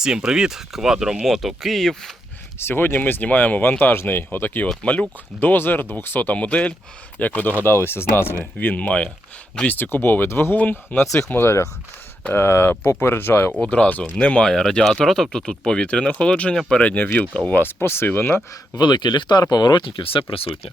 Всім привіт! Квадромото Київ. Сьогодні ми знімаємо вантажний отакий от малюк, дозер, 200 модель. Як ви догадалися з назви, він має 200 кубовий двигун. На цих моделях е, попереджаю одразу немає радіатора, тобто тут повітряне охолодження. Передня вілка у вас посилена, великий ліхтар, поворотники, все присутнє.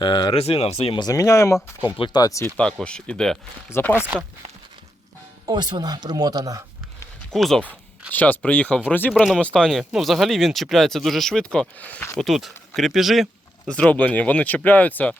Е, резина взаємозаміняєма. В комплектації також іде запаска. Ось вона примотана. Кузов зараз приїхав в розібраному стані. Ну, взагалі він чіпляється дуже швидко. Отут кріпіжі зроблені, вони чіпляються.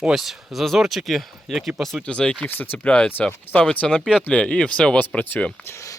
Ось зазорчики, які по суті за які все цепляється. Ставиться на петлі і все у вас працює.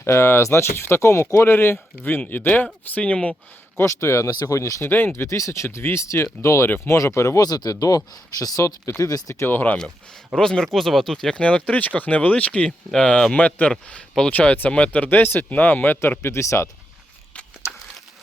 Е, значить, в такому кольорі він іде в синьому. Коштує на сьогоднішній день 2200 доларів. Може перевозити до 650 кілограмів. Розмір кузова тут, як на електричках, невеличкий. Е, метр, виходить, метр 10 на метр 50.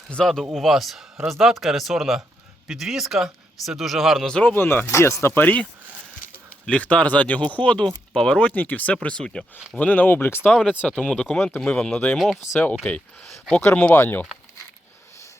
Ззаду у вас роздатка, ресорна підвіска. Все дуже гарно зроблено. Є стопорі, ліхтар заднього ходу, поворотники, все присутньо. Вони на облік ставляться, тому документи ми вам надаємо, все окей. По кермуванню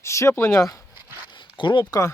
щеплення, коробка,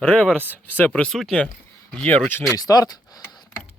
реверс, все присутнє. Є ручний старт.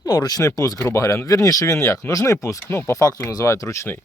Ну, ручний пуск, грубо говоря. Вірніше, він як? Нужний пуск, ну, по факту називають ручний.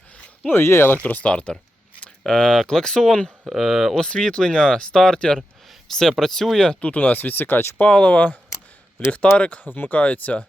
Ну і є електростартер. Е, клаксон, е, освітлення, стартер. Все працює. Тут у нас відсікач палива, ліхтарик вмикається.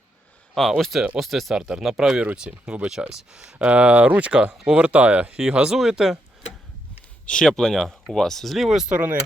А, ось це, ось це стартер на правій руці, вибачаюсь. Е, ручка повертає і газуєте. Щеплення у вас з лівої сторони,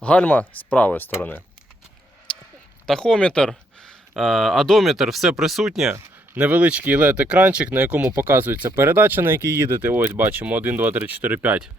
гальма з правої сторони. Тахометр, е, адометр, все присутнє. Невеличкий LED-екранчик, на якому показується передача, на якій їдете. Ось бачимо 1, 2, 3, 4, 5.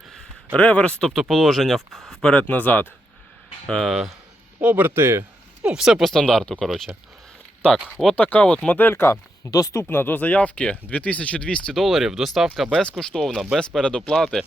Реверс, тобто положення вперед-назад. Е, оберти. Ну, все по стандарту. коротше. Так, от така от моделька. Доступна до заявки 2200 доларів. Доставка безкоштовна, без передоплати.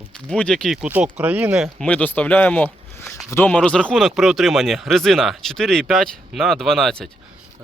В будь-який куток країни ми доставляємо. Вдома розрахунок при отриманні. Резина 4,5 на 12.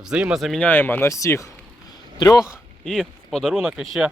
Взаємозаміняємо на всіх трьох. І в подарунок ще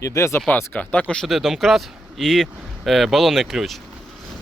йде запаска. Також йде домкрат і е, балонний ключ.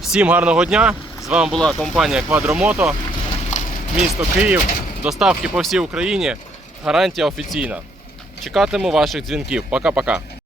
Всім гарного дня! З вами була компанія Quadromoto, місто Київ. Доставки по всій Україні. Гарантія офіційна. Чекатиму ваших дзвінків. Пока-пока.